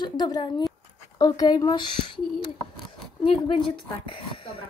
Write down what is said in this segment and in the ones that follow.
włączę. Dobra, nie. Okej, masz. i- Niech będzie to tak. Dobra.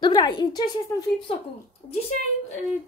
Dobra, cześć, jestem Filip Sokół. Dzisiaj y,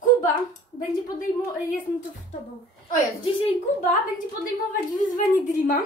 Kuba będzie podejmować. Jestem tu w tobą. O Jezu. Dzisiaj Kuba będzie podejmować wyzwanie Dreama.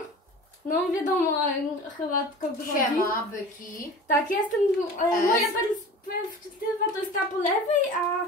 No wiadomo y, chyba kogo chodzi. Siema, byki. Tak, ja jestem. E, Es. moja perspektywa to jest ta po lewej, a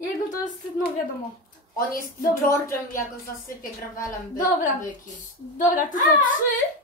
jego to jest, no wiadomo. On jest Dobra. George'em, ja go zasypię gravelem, by, Dobra. byki. Dobra, to są trzy,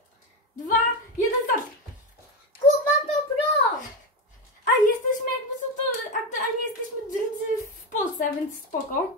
dwa, jeden, start. Kuba to pro! A jesteśmy jakby co to aktualnie jesteśmy drudzy w Polsce, więc spoko.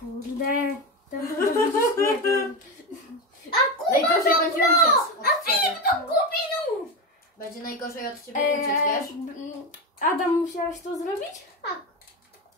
Kurde, widzisz nie. A Kuba to pro! A Filip to Kubinów! Będzie najgorzej od ciebie Eee, uciec, wiesz? Adam, musiałaś to zrobić? Tak.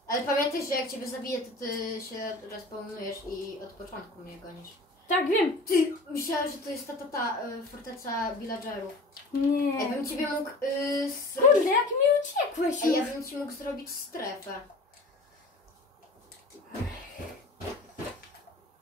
Ale pamiętaj, że jak ciebie zabiję, to ty się respawnujesz i od początku mnie gonisz. Tak, wiem. Ty, myślałem, że to jest ta, ta, ta y, forteca villagerów. Ja Nie. bym ciebie mógł y, zrobić... Kurde, jak mi uciekłeś Ej, już. ja bym ci mógł zrobić strefę.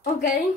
Okej.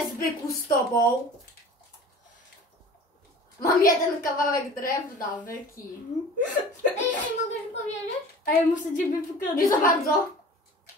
Esbyku z tobą. Mam jeden kawałek drewna, byki. Ej, ej, mogę ci powiedzieć? A ja muszę ciebie pokazać. Nie za bardzo.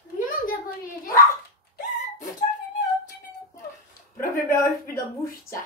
Nie mogę powiedzieć. Prawie miałam ciebie. Prawie miałeś mi na buźce.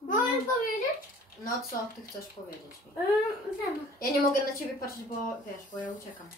Mogę powiedzieć? No co ty chcesz powiedzieć mi? Ym, Wiem. Ja nie mogę na ciebie patrzeć, bo wiesz, bo ja uciekam.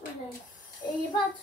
Okej. Ej, patrz.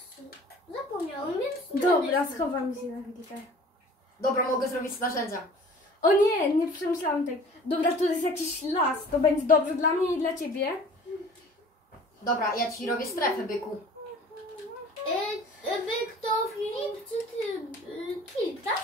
Zapomniałam, więc... nie Dobra, schowam się na chwilkę. Dobra, mogę zrobić narzędzia. O nie, nie przemyślałam tak. Dobra, to jest jakiś las. To będzie dobrze dla mnie i dla ciebie. Dobra, ja ci robię strefę, byku. Ej, e, byk to Filip, czy ty... y, Filip, tak?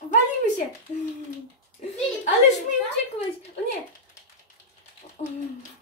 Walimy się. Filip, Ależ mi tak? uciekłeś. O nie.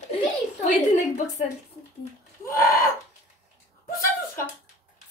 Filip, to. Pojedynek bokserski. Serduszka!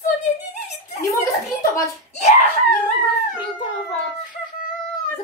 Co? Nie, nie, nie. nie. Nie mogę sprintować! Nie mogę sprintować.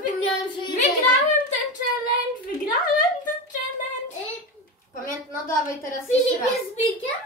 Zapomniałem, że. Wygrałem ten challenge. Wygrałem ten challenge. Ej, Pamięt... No dawaj teraz Filip jest bykiem?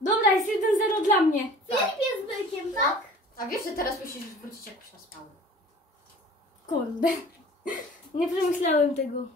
Dobra, jest 1-0 dla mnie. Tak. Filip jest bykiem, tak? A wiesz, że teraz musisz wrócić jakoś na spawn. Kurde. Nie przemyślałem tego.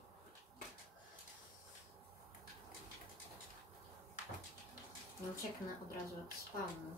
Nie ucieknę od razu od spawnu.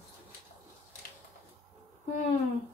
Hmm.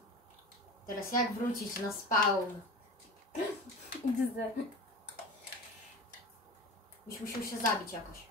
Teraz jak wrócić na spawn? XD. Byś musiał się zabić jakoś.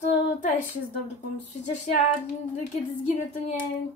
To też jest dobry pomysł. Przecież ja kiedy zginę, to nie,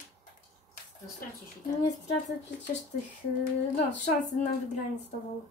No stracisz i tak. nie stracę przecież tych yy, no, szansy na wygranie z tobą.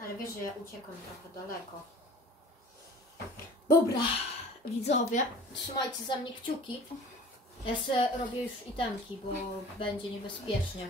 Ale wiesz, że ja uciekam trochę daleko. Dobra, widzowie, trzymajcie za mnie kciuki. Ja se robię już itemki, bo będzie niebezpiecznie.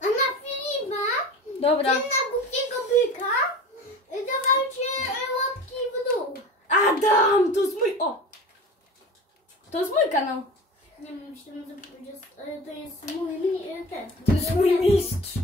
A na Filipa, Dobra. ty na głupiego byka, y, dawajcie y, łapki w dół. Adam! To jest mój. O! To jest mój kanał. Nie wiem, że to jest, y, to jest mój y, ten. To jest mój mistrz!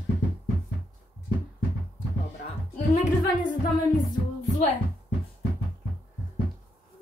Dobra. Nagrywanie z Adamem jest zł- złe.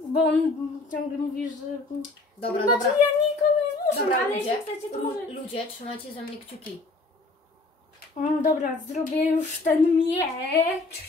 Bo on ciągle mówi, że. Dobra, znaczy, dobra. ja nikogo nie zmuszam, Dobra, ale ludzie, jeśli chcecie, to może. ludzie, trzymajcie za mnie kciuki. Mm, dobra, zrobię już ten miecz.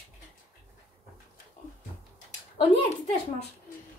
O nie, ty też masz.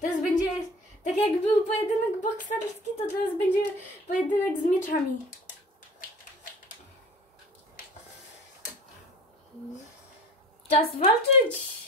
Teraz będzie, tak jak był pojedynek bokserski, to teraz będzie pojedynek z mieczami. Czas walczyć!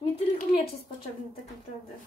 Mi tylko miecz jest potrzebny tak naprawdę.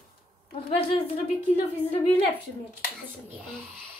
No chyba, że zrobię kilof i zrobię lepszy miecz. To nie. Nie Pora-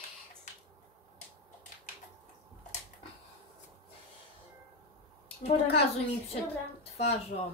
pokazuj mi przed Dobra. twarzą.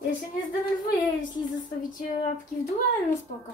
Ja się nie zdenerwuję, jeśli zostawicie łapki w dół, ale no spoko.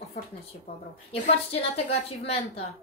O, Fortnite się pobrał. Nie patrzcie na tego achievementa,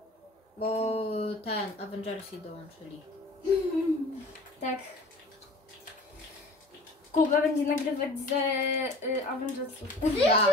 bo ten, Avengersi dołączyli. Tak. Kuba będzie nagrywać ze y, Avengersów. Ja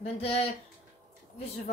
będę... Wiesz, że w,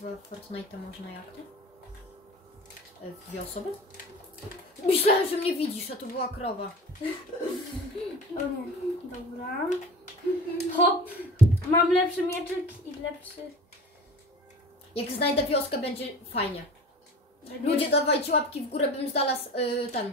w Fortnite można jak to? E, w Dwie osoby? Myślałem, że mnie widzisz, a to była krowa. O nie, dobra. mam lepszy mieczyk i lepszy... Jak znajdę wioskę, będzie fajnie. Ludzie, dawajcie łapki w górę, bym znalazł y, ten.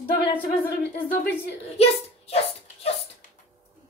Dobra, trzeba zrobić, zdobyć... Jest! Jest! Jest!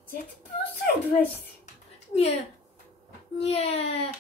Gdzie ty poszedłeś? Nie! Nie!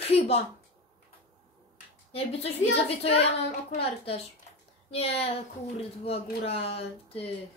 Chyba. Jakby coś widzowie, to ja mam okulary też. Nie, kurde, to była góra tych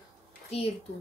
Dirtu.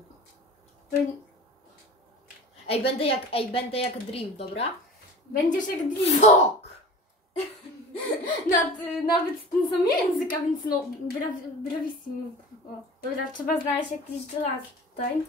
Ej, będę jak, ej, będę jak Dream, dobra? Będziesz jak Dream. Fuck! Nad, nawet ten sam język, a więc no, braw, brawissimo. O, dobra, trzeba znaleźć jakiś żelaz tutaj,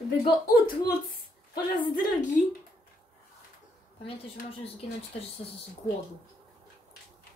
żeby go utłuc po raz drugi. Pamiętaj, że możesz zginąć też z, z głodu.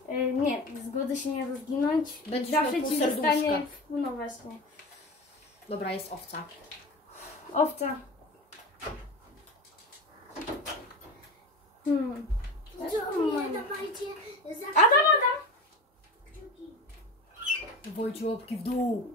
E, nie, z głodu się nie da zginąć. Będziesz Zawsze miał pół ci serduszka. zostanie, no właśnie, Dobra, jest owca. owca. Hmm. Widzowie, dawajcie za Adam, Adam! Dawajcie łapki w dół.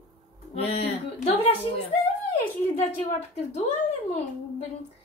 Nie. Dobra, się nie zdenerwuję, jeśli dacie łapkę w dół, ale no,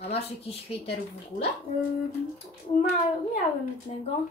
A masz jakiś hejterów w ogóle? Ym, Ma, miałem jednego,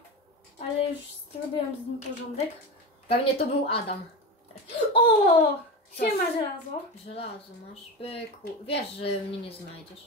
ale już zrobiłem z nim porządek. Pewnie to był Adam. O! Siema żelazo. Żelazo masz, byku. Wiesz, że mnie nie znajdziesz.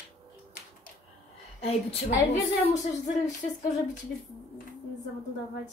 Ej, by trzeba Ale było... wiesz, że ja muszę zrobić wszystko, żeby ciebie z- zabudować.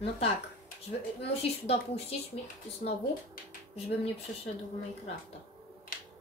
No tak. Żeby... Musisz dopuścić mi znowu, żebym nie przeszedł w Minecrafta.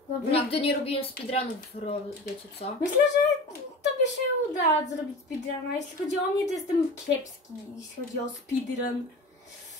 Dobra. Nigdy nie robiłem speedrunów, ro... wiecie co? Myślę, że tobie się uda zrobić speedruna. Jeśli chodzi o mnie, to jestem kiepski, jeśli chodzi o speedrun.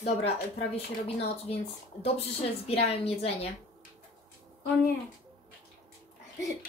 Dobra, prawie się robi noc, więc dobrze, że zbierałem jedzenie. O nie.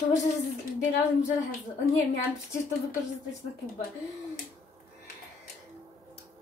To może zbierałem żelazo. O nie, miałam przecież to wykorzystać na kubę.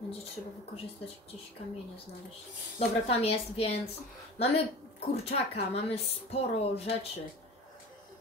Będzie trzeba wykorzystać gdzieś kamienie znaleźć. Dobra, tam jest, więc mamy kurczaka, mamy sporo rzeczy.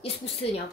Jest pustynia.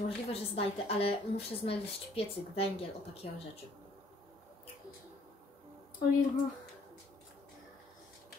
Możliwe, że znajdę, ale muszę znaleźć piecyk, węgiel, o takie rzeczy. Ojej, no.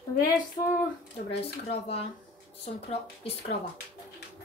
Wiesz co? Dobra, jest krowa. Są kro... Jest krowa.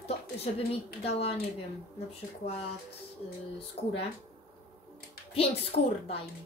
To, żeby mi dała, nie wiem, na przykład yy, skórę. Pięć skór daj mi.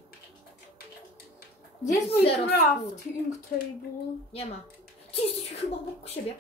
Gdzie jest mój Zero crafting table? Nie ma. Ty jesteś chyba obok siebie.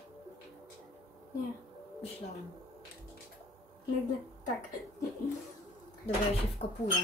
Nie. Myślałem. Nagle, tak. Dobra, ja się wkopuję.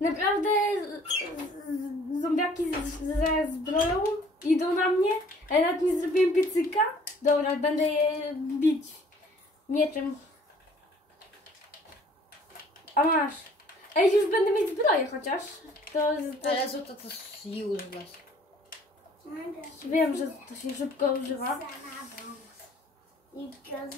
Naprawdę z- z- zombiaki z- z- zbroją idą na mnie, a ja nawet nie zrobiłem piecyka. Dobra, będę je bić mieczem. A masz. Ej, już będę mieć zbroję chociaż. To, to Ale złoto to jest useless. Wiem, że to się szybko używa.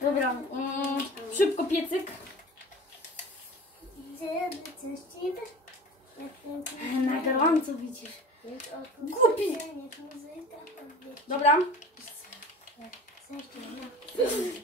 Dobra, mm, szybko piecyk. Na gorąco widzisz. Głupi. Dobra,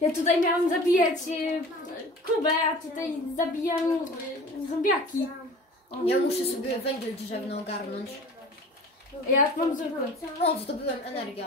ja tutaj miałam zabijać e, Kubę, a tutaj zabijam e, zombiaki. Ja muszę sobie węgiel drzewny ogarnąć. Ja mam zwykły. O, zdobyłem energię.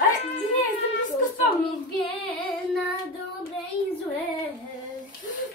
Ale nie, jestem blisko spawnu. Wie na dobre i złe.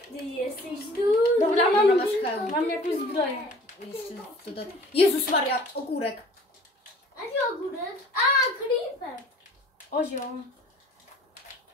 Ty jesteś duży. Dobra, mam, masz hełm. mam jakąś zbroję. Jeszcze dodat... Jezus Maria, ogórek. A gdzie ogórek? A, creeper. Ozioł.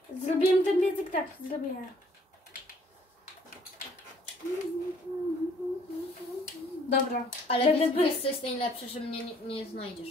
Zrobiłem ten piecyk, tak, zrobiłem. Dobra. Ale Będę wiesz, wiesz co jest najlepsze, że mnie nie, nie znajdziesz.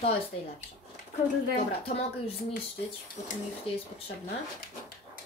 To jest najlepsze. Kurde. Dobra, to mogę już zniszczyć, bo to mi już nie jest potrzebne.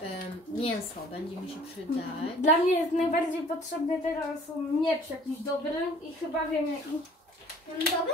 Ym, mięso będzie mi się przydać. Dla mnie jest najbardziej potrzebny teraz miecz jakiś dobry i chyba wiem jaki. Diamentowy?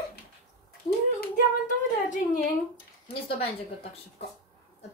Nie, Diamentowy raczej nie. Nie zdobędzie go tak szybko.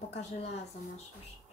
Pokażę laza masz już.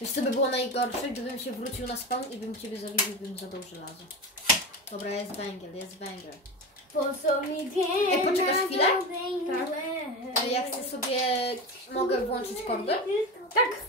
Wiesz co by było najgorsze, gdybym się wrócił na spawn i bym ciebie zabił i bym zadał żelazo. Dobra, jest węgiel, jest węgiel. Po co mi wie Ej, poczekasz chwilę? Tak. złe. Ale ja chcę sobie... Mogę włączyć kordy? Tak.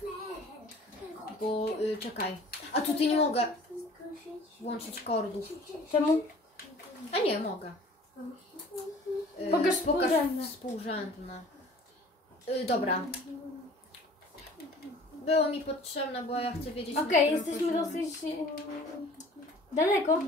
Bo y, czekaj. A tutaj nie mogę włączyć kordów. Czemu? A nie, mogę. Y, Pokaż pokaż współrzędne. współrzędne. Y, dobra. Było mi potrzebne, bo ja chcę wiedzieć... Okej, którym jesteśmy poziomie. dosyć e, daleko.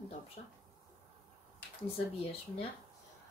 Dobrze. Nie zabijesz mnie.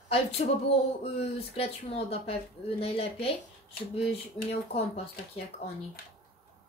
Ale trzeba było y, zgrać moda y, najlepiej, żebyś miał kompas taki jak oni.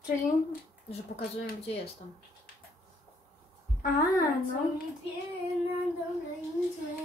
Czyli... Że pokazują gdzie jestem. A, no.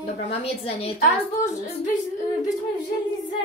Dobra, mam jedzenie. To Albo byś, byśmy wzięli ze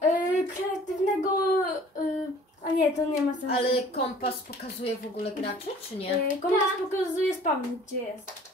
e, kreatywnego... E, a nie, to nie ma sensu. Ale kompas pokazuje w ogóle graczy, czy nie? E, kompas pokazuje spam, gdzie jest.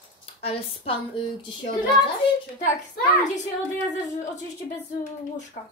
Ale spam, y, gdzie się odradzasz? Czy... Tak, spam, gdzie się odradzasz, oczywiście bez łóżka.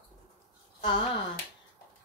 A,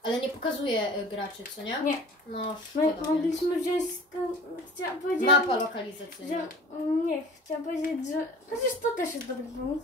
ale nie pokazuje y, graczy, co nie? Nie. No, My szkoda, więc. mogliśmy wziąć... sk- Chciałam powiedzieć... Mapa lokalizacyjna. Że, mm, nie, chciałam powiedzieć, że. Chociaż to też jest dobry pomysł.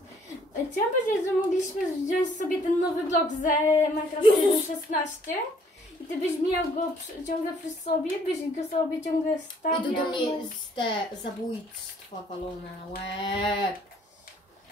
Chciałam powiedzieć, że mogliśmy wziąć sobie ten nowy blok z Minecraft 1.16 i ty byś miał go przy, ciągle przy sobie, byś go sobie ciągle stawiał. Idą do mnie z te zabójstwa walone na łeb.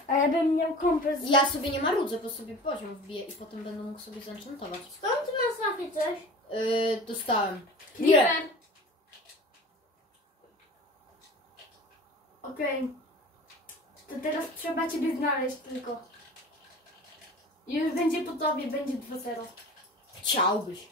A ja bym miał kompas. Ja sobie nie marudzę, bo sobie poziom wbiję i potem będę mógł sobie zenchantować. Skąd ty masz takie coś? Yy, dostałem. Nie! Okej. To teraz trzeba ciebie znaleźć tylko. I już będzie po tobie, będzie 2-0. Chciałbyś.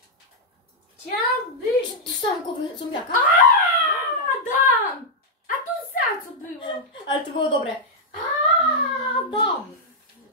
Chciałbyś. Dostałem głowę zombiaka. Adam! A to za co było? Ale to było dobre. Adam!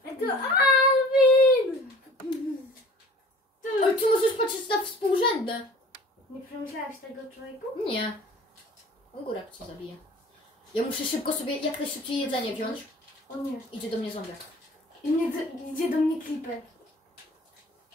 To Alvin! Ale ty możesz patrzeć na współrzędne. Nie przemyślałeś tego człowieku? Nie. Górek ci zabije. Ja muszę szybko sobie jak najszybciej jedzenie wziąć. O nie. Idzie do mnie zombiak. I nie, idzie do mnie klipę.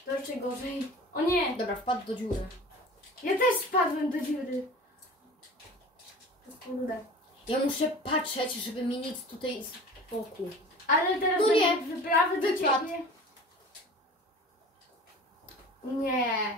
To jeszcze gorzej. O nie! Dobra, wpadł do dziury. Ja też spadłem do dziury. Kurde. Ja muszę patrzeć, żeby mi nic tutaj z boku. Ale teraz No nie. wyprawy do Wypadł. ciebie. Nie.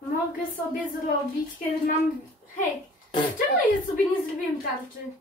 Mogę sobie zrobić, kiedy mam... Hej, czemu ja sobie nie zrobiłem tarczy?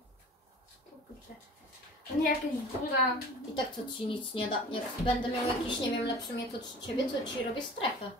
To nie jakaś góra. I tak to ci nic nie da. Jak będę miał jakiś, nie wiem, lepszy metod od ciebie, to ci robię strefę.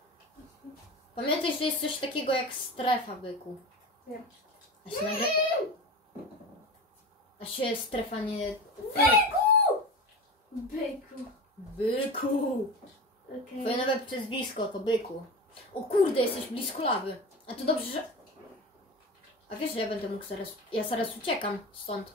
Pamiętaj, że jest coś takiego jak strefa byku. Wiem. A się nagle... A się strefa nie... Byku. Byku! Okej. Twoje nowe przezwisko to byku. O kurde, jesteś blisko lawy. A to dobrze, że... A wiesz, że ja będę mógł zaraz... Ja zaraz uciekam stąd.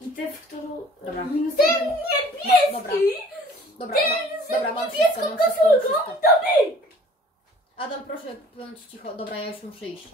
I te, w którą... Dobra. Minus jeden. Dobra. Dobra, ma, dobra, mam wszystko, mam wszystko, mam wszystko. Adam, proszę, bądź cicho. Dobra, ja już muszę iść.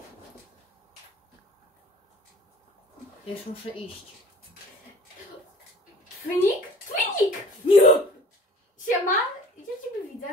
Ja już muszę iść. Twinik? Twinik! Nie! Siema, ja ciebie widzę.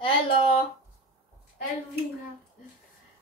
Elo! Elwina.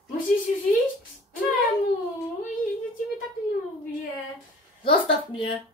Musisz już iść? Czemu? Ja ciebie tak lubię. Zostaw mnie!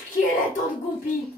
Szkieleton głupi.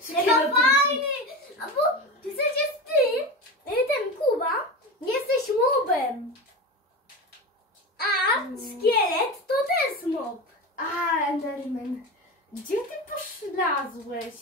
Szkieleton fajny! A bo ty ten Kuba, jesteś mobem. A szkielet to też mob. A, Enderman. Gdzie ty poszlazłeś?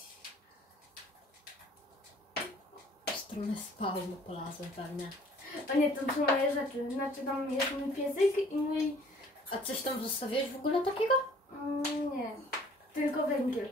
W stronę spawnu polazłem pewnie. O nie, to są moje rzeczy. Znaczy tam jest mój piesek i mój... A coś tam zostawiłeś w ogóle takiego? Mm, nie. Tylko węgiel.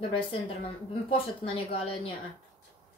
Dobra, jest Enderman. Bym poszedł na niego, ale nie.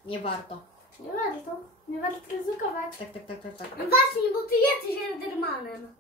Nie warto. Nie warto. Nie warto ryzykować. Tak, tak, tak, tak, tak. No właśnie, bo ty jesteś Endermanem.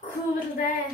Kurde.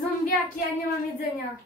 Zombiaki, ja nie mam jedzenia.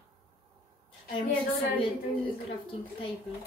A ja Nie, muszę dobra, sobie nie crafting table.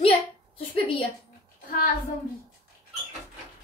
Nie! Coś mnie bije. Ha, zombie.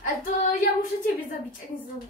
A to ja muszę ciebie zabić, a nie zombie.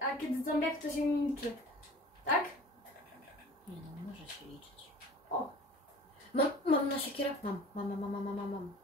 A, a kiedy zombiak to się nie liczy. Tak? Nie no, nie może się liczyć. Mam, mam na siekierę? Mam, mam, mam, mam, mam, mam, mam.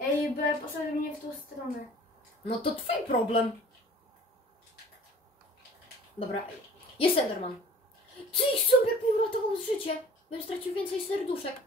Ej, bo postawił mnie w tą stronę. No to twój problem. Dobra, jest Enderman. Ty zombiak mi uratował życie. Bym stracił więcej serduszek.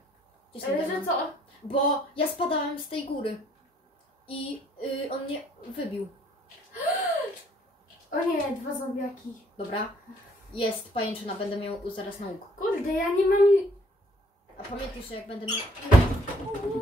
Jest Ale że Enderman. co? Bo ja spadałem z tej góry. I y, on mnie wybił. O nie, dwa zombiaki. Dobra. Jest pajęczyna, będę miał zaraz naukę. Kurde, ja nie mam... A pamiętaj, że jak będę miał...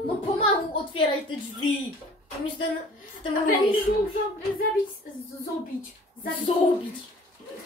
No pomału otwieraj te drzwi! Tam jest ten... Z tym A będziesz mógł zabić... z- Zobić. Zabić. Zobić.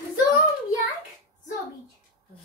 Zombiak zrobić.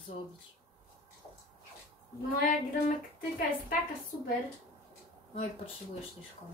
Zobić. Moja gramatyka jest taka super. No i potrzebujesz tej szkoły.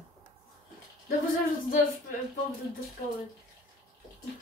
Dobrze, że to do, powrót do szkoły.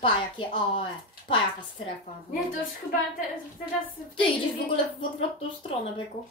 Pa, jakie AOE. Pa, jaka strefa. Nie, to już chyba te, teraz... Ty idziesz w ogóle w odwrotną stronę, Beku.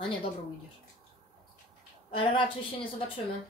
A nie, dobra, idziesz. Ale raczej się nie zobaczymy.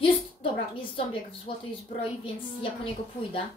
Jest, dobra, jest zombiak w złotej zbroi, więc ja po niego pójdę.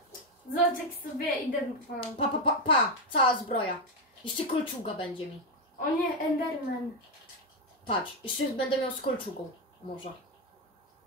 Zobaczek sobie idę po... Pa, pa, pa, pa, cała zbroja. Jeszcze kolczuga będzie mi. O nie, Enderman. Patrz, jeszcze będę miał z kolczugą. Może.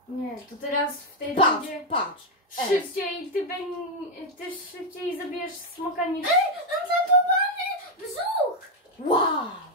Nie, to teraz w tej Patrz, rundzie patrz. E, szybciej ty, będ... ty szybciej zabijesz smoka niż... Mam zatowany brzuch. wow!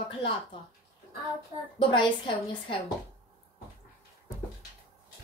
Chyba klata. A tak. Dobra, jest hełm, jest hełm.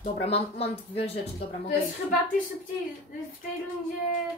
Dobra, mam, mam dwie rzeczy, dobra, To mogę jest iść. chyba ty szybciej w tej rundzie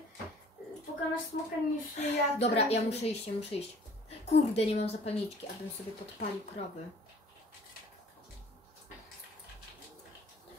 pokonasz smoka niż ja. Dobra, ja muszę iść, ja muszę iść. Kurde, nie mam zapalniczki, abym sobie podpalił krowy.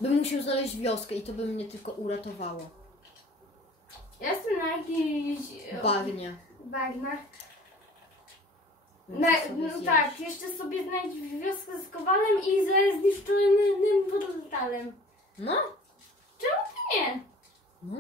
Bym musiał znaleźć wioskę i to by mnie tylko uratowało. Ja jestem na jakiejś... Bagnie. Bagnach. Na, no tak, jeszcze sobie znajdź wioskę z kowalem i ze zniszczonym portalem. No, Czemu ty nie? no.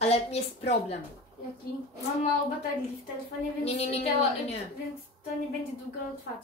Ale jest problem. Jaki? Mam mało baterii w telefonie, więc, Nie, nie, nie, nie, nie, nie. więc to nie będzie długo trwać.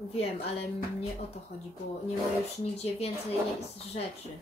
Wiem, ale mnie o to chodzi, bo nie ma już nigdzie więcej rzeczy.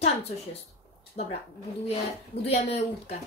Tam coś jest. Dobra, buduję, budujemy łódkę.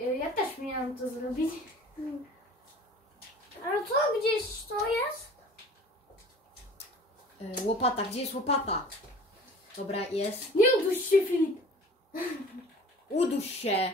Y, Ja też miałam to zrobić. Ale co gdzieś to jest? E, łopata, gdzie jest łopata? Dobra, jest. Nie uduś się, Filip! Uduś się.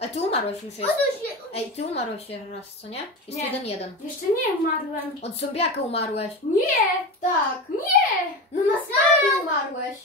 A ty umarłeś już jest. To się... Ej, ty umarłeś raz, co nie? Jest Nie. jeden jeden. Jeszcze nie umarłem. Od zombiaka umarłeś. Nie! Tak. Nie! No na stary umarłeś.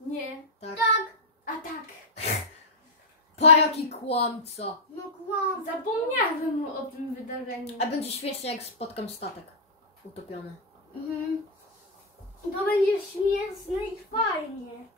Nie. Tak. Tak. A tak. Pa jaki kłamca. No kłam. Zapomniałem o tym wydarzeniu. A będzie śmiesznie jak spotkam statek. Utopiony. Mhm. To będzie śmieszne i fajnie.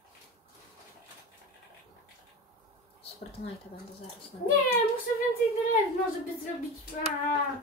Z Fortnite'a będę zaraz na Nie, muszę więcej drewna, żeby zrobić... A.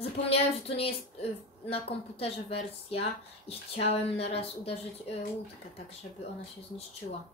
Zapomniałem, że to nie jest y, na komputerze wersja i chciałem na raz uderzyć y, łódkę, tak żeby ona się zniszczyła.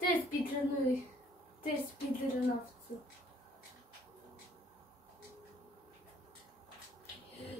Ty speedrunuj. Ty speedrunowcu.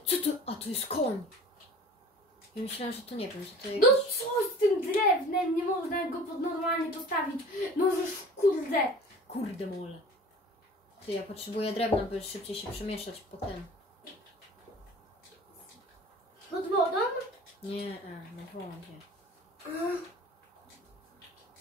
Co to? A to jest koń. Ja myślałem, że to nie wiem, że to No jakiś... co z tym drewnem? Nie można go pod normalnie postawić. Możesz, kurde. Kurde mole. Ty, ja potrzebuję drewna, by szybciej się przemieszczać potem. Pod wodą? Nie, e, na wodzie.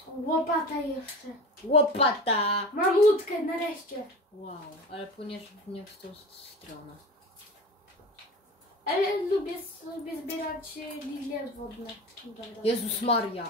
Łopata jeszcze. Łopata! Mam łódkę nareszcie. Wow, ale płyniesz w nią w tą stronę. Ale lubię sobie zbierać e, lilie wodne. Dobra. Jezus Maria!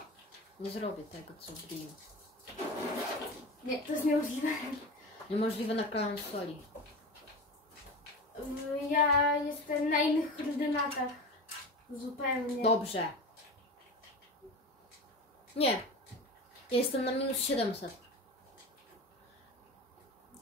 Nie zrobię tego, co Dream. Nie, to jest niemożliwe. Niemożliwe na konsoli. W- Ja jestem na innych koordynatach. Zupełnie. Dobrze. Nie. Ja jestem na minus 700.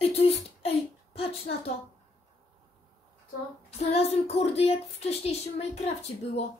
Ej, tu jest... Ej, patrz na to. Co? Znalazłem kordy jak w wcześniejszym Minecrafcie było.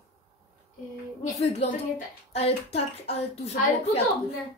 Yy, nie, Wygląd. to nie tak. Ale tak, ale dużo Ale było podobne.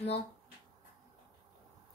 No.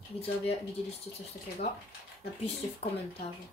Widzowie, widzieliście coś takiego? Napiszcie w komentarzu.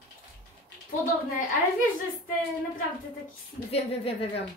Podobne, ale wiesz, że jest e, naprawdę taki sim. Wiem, wiem, wiem, wiem, wiem.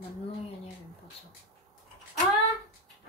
Marnuję, nie wiem po co. A,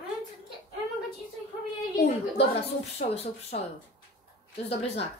ale co- ja mogę ci coś powiedzieć? Ul, dobra, są pszczoły, są pszczoły. To jest dobry znak.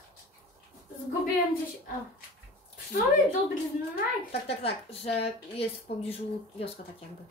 Zgubiłem gdzieś. A. Jest dobry znak. Tak, tak, tak, że jest w pobliżu wioska tak jakby.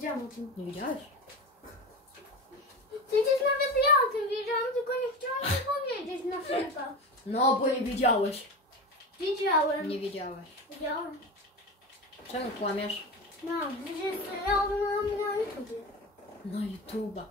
Wiedziałam o tym. Nie widziałeś? Przecież nawet ja o tym wiedziałam, tylko nie chciałam ci powiedzieć na chwilkę. No, bo nie wiedziałeś. Widziałem. Nie wiedziałeś. Widziałem. Czemu kłamiesz? No, przecież ja mam na YouTubie. Na YouTube'a.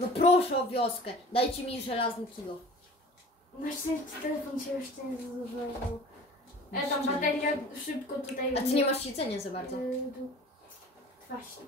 No proszę o wioskę. Dajcie mi żelazny kilo. Szczęście telefon się jeszcze nie zbudował. E, tam bateria szybko tutaj... A ty nie masz jedzenia za bardzo. Du- Właśnie.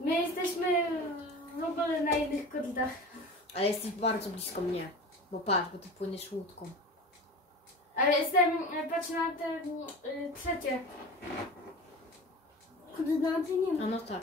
My jesteśmy w ogóle na innych kodach. Ale jesteś bardzo blisko mnie. Bo patrz, bo ty płyniesz łódką. Ale jestem, e, patrzę na te y, trzecie. Koordynaty nie A ma. no tak.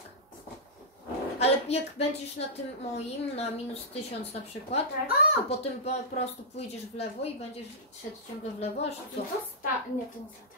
Ale jak będziesz na tym moim, na minus 1000 na przykład, Tak. to potem po prostu pójdziesz w lewo i będziesz szedł ciągle w lewo, aż Co? co? To sta... Nie, to nie statek.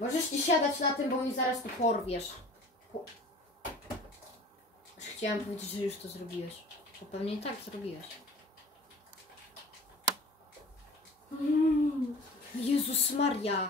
Możesz nie siadać na tym, bo mi zaraz to porwiesz. Po... Już chciałam powiedzieć, że już to zrobiłeś. To pewnie i tak zrobiłeś. Mm, Jezus Maria!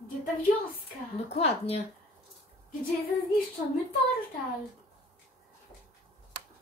gdzie ta wioska? Dokładnie. Gdzie jest zniszczony portal?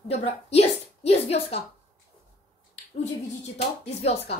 Dobra, jest! Jest wioska! Ludzie, widzicie to? Jest wioska.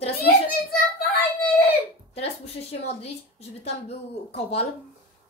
Teraz muszę... za fajny! Teraz muszę się modlić, żeby tam był kowal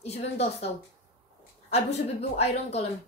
i żebym dostał. Albo żeby był Iron Golem.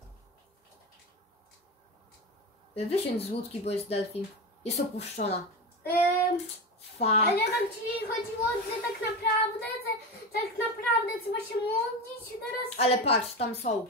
Wysiądź z łódki, bo jest delfin. Jest opuszczona. Ym, Fuck. ale tam ci chodziło, że tak naprawdę, że tak naprawdę się modlić teraz. Ale patrz, tam są.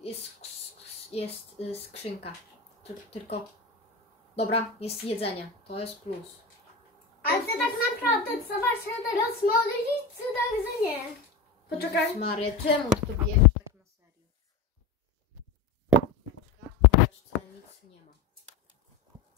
Jest, jest y, skrzynka. Ty- Tylko. Dobra, jest jedzenie. To jest plus. Ale to tak naprawdę trzeba się teraz modlić, czy tak, że nie? Poczekaj. Jezus Maria, czemu ty to bierzesz tak na serio? Patrzcie, nic nie ma.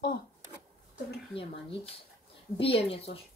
O! Dobra. Nie ma nic. Bije mnie coś.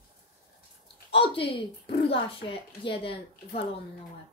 O ty, brudasie, jeden walony na łeb.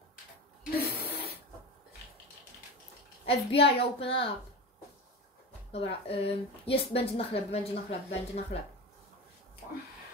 FBI, open up. Dobra, ym, jest, będzie na chleb, będzie na chleb, będzie na chleb.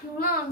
No.